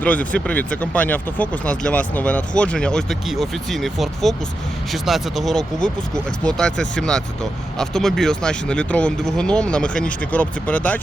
Друзі, всім привіт! Це компанія Автофокус. У нас для вас нове надходження. Ось такий офіційний Ford Focus 16-го року випуску, експлуатація 17-го. Автомобіль оснащений літровим двигуном на механічній коробці передач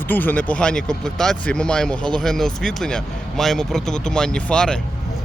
в дуже непоганій комплектації. Ми маємо галогенне освітлення, маємо противотуманні фари,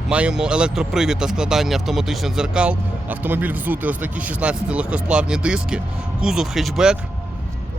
маємо електропривід та складання автоматичних дзеркал. Автомобіль взутий ось такі 16 легкосплавні диски, кузов хетчбек.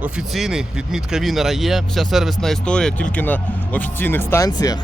Офіційний, відмітка Вінера є. Вся сервісна історія тільки на офіційних станціях.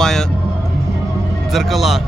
Має дзеркала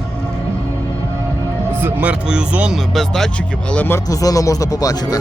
з мертвою зоною, без датчиків, але мертву зону можна побачити.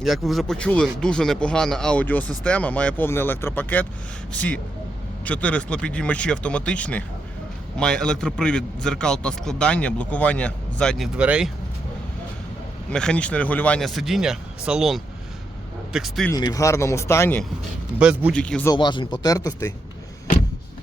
Як ви вже почули, дуже непогана аудіосистема, має повний електропакет. Всі чотири склопідіймачі автоматичні, має електропривід дзеркал та складання, блокування задніх дверей, механічне регулювання сидіння, салон текстильний в гарному стані, без будь-яких зауважень потертостей.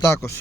Також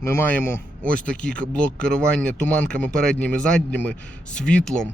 ми маємо ось такий блок керування туманками передніми задніми, світлом,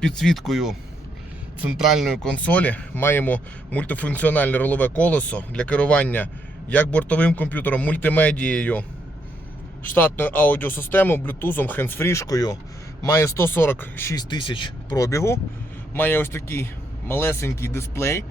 підсвіткою центральної консолі. Маємо мультифункціональне рулове колесо для керування як бортовим комп'ютером, мультимедією, штатною аудіосистемою, блютузом, хендсфрішкою. Має 146 тисяч пробігу. Має ось такий малесенький дисплей,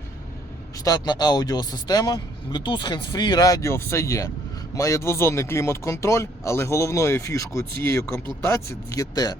штатна аудіосистема, Bluetooth, hands-free, радіо, все є. Має двозонний клімат-контроль, але головною фішкою цієї комплектації є те,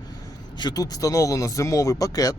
що тут встановлено зимовий пакет,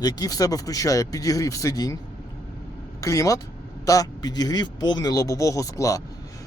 який в себе включає підігрів сидінь, клімат та підігрів повний лобового скла.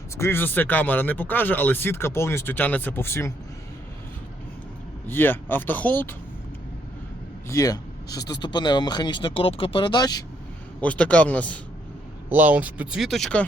Скоріше за все, камера не покаже, але сітка повністю тягнеться по всім. Є автохолд, є шестиступенева механічна коробка передач. Ось така в нас лаунж підсвіточка.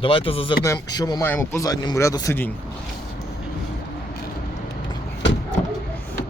Давайте зазирнемо, що ми маємо по задньому ряду сидінь.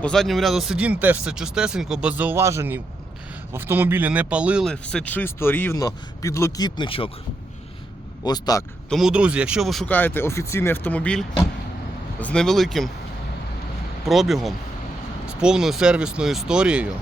По задньому ряду сидінь теж все чистесенько, без зауважень. В автомобілі не палили, все чисто, рівно, підлокітничок. Ось так. Тому, друзі, якщо ви шукаєте офіційний автомобіль з невеликим пробігом, повною сервісною історією.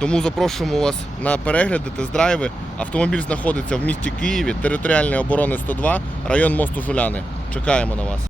Тому запрошуємо вас на перегляди, тест-драйви. Автомобіль знаходиться в місті Києві, територіальної оборони 102, район мосту Жуляни. Чекаємо на вас.